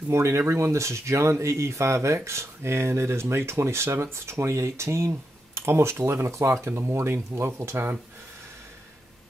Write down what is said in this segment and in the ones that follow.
Good morning, everyone. This is John AE5X, and it is May 27th, 2018, almost 11 o'clock in the morning local time.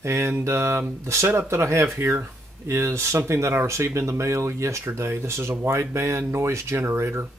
And um, the setup that I have here is something that I received in the mail yesterday. This is a wideband noise generator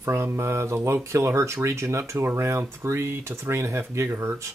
from uh, the low kilohertz region up to around 3 to 3.5 gigahertz.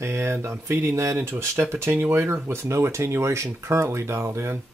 And I'm feeding that into a step attenuator with no attenuation currently dialed in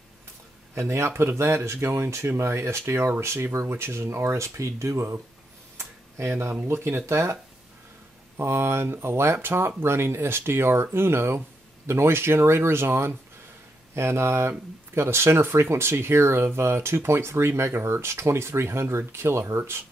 and the output of that is going to my SDR receiver which is an RSP Duo. And I'm looking at that on a laptop running SDR Uno. The noise generator is on. And I've got a center frequency here of uh, 2.3 megahertz 2300 kilohertz.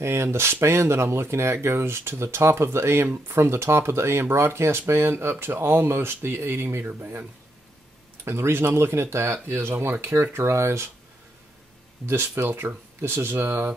And the span that I'm looking at goes to the top of the AM from the top of the AM broadcast band up to almost the 80 meter band and the reason I'm looking at that is I want to characterize this filter. This is uh,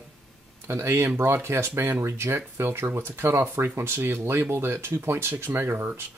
a, an AM broadcast band reject filter with the cutoff frequency labeled at 2.6 megahertz.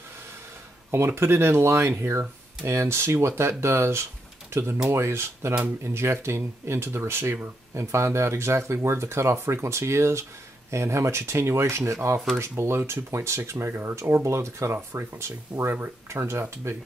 I want to put it in line here and see what that does to the noise that I'm injecting into the receiver and find out exactly where the cutoff frequency is and how much attenuation it offers below 2.6 megahertz or below the cutoff frequency, wherever it turns out to be.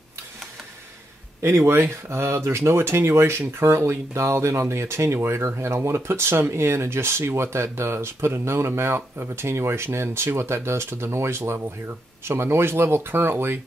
Anyway, uh, there's no attenuation currently dialed in on the attenuator, and I want to put some in and just see what that does. Put a known amount of attenuation in and see what that does to the noise level here. So my noise level currently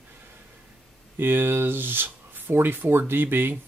is 44 dB.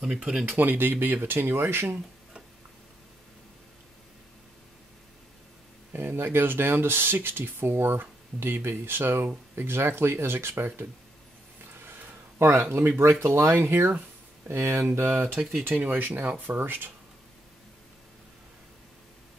Let me put in 20 dB of attenuation. And that goes down to 64 dB, so exactly as expected. All right, let me break the line here and uh, take the attenuation out first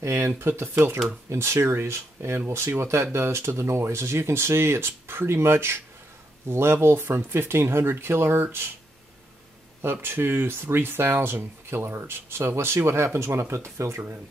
and put the filter in series and we'll see what that does to the noise. As you can see it's pretty much level from 1500 kilohertz up to 3000 kilohertz. So let's see what happens when I put the filter in.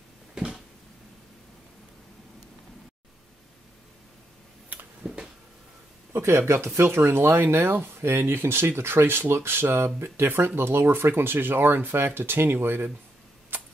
Okay, I've got the filter in line now, and you can see the trace looks uh, bit different. The lower frequencies are in fact attenuated,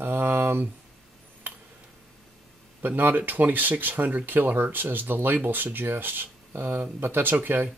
um, but not at 2600 kilohertz as the label suggests, uh, but that's okay.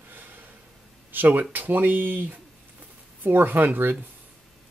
So at 2400,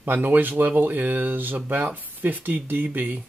my noise level is about 50 dB.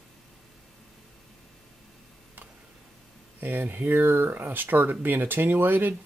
And here I start being attenuated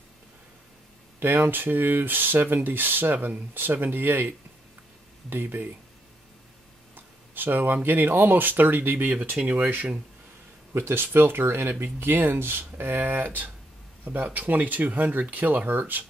down to 77, 78 dB. So I'm getting almost 30 dB of attenuation with this filter and it begins at about 2200 kilohertz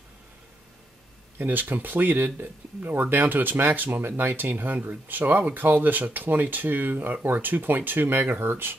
and is completed or down to its maximum at 1900. So I would call this a 22 uh, or a 2.2 megahertz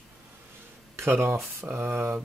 cutoff uh,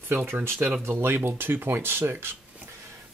filter instead of the labeled 2.6.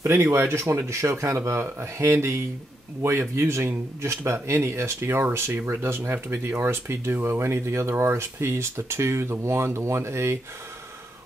But anyway, I just wanted to show kind of a, a handy way of using just about any SDR receiver. It doesn't have to be the RSP Duo, any of the other RSPs, the 2, the 1, the 1A,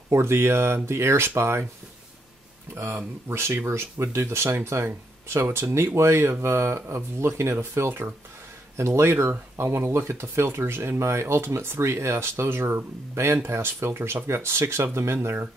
or the, uh, the AirSpy um, receivers would do the same thing. So it's a neat way of, uh, of looking at a filter. And later, I want to look at the filters in my Ultimate 3S. Those are bandpass filters. I've got six of them in there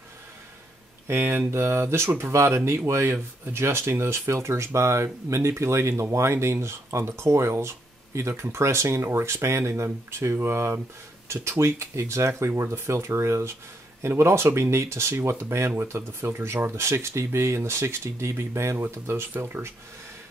and uh, this would provide a neat way of adjusting those filters by manipulating the windings on the coils, either compressing or expanding them to um, to tweak exactly where the filter is. And it would also be neat to see what the bandwidth of the filters are, the 6 dB and the 60 dB bandwidth of those filters.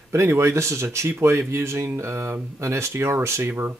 But anyway, this is a cheap way of using um, an SDR receiver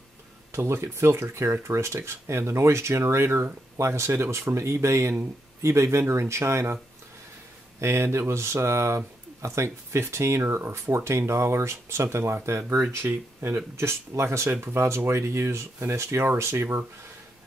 to look at filter characteristics. And the noise generator, like I said, it was from an eBay and eBay vendor in China and it was uh, I think fifteen or, or fourteen dollars, something like that, very cheap. And it just like I said provides a way to use an SDR receiver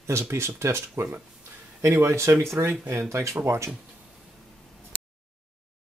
as a piece of test equipment. Anyway, 73, and thanks for watching.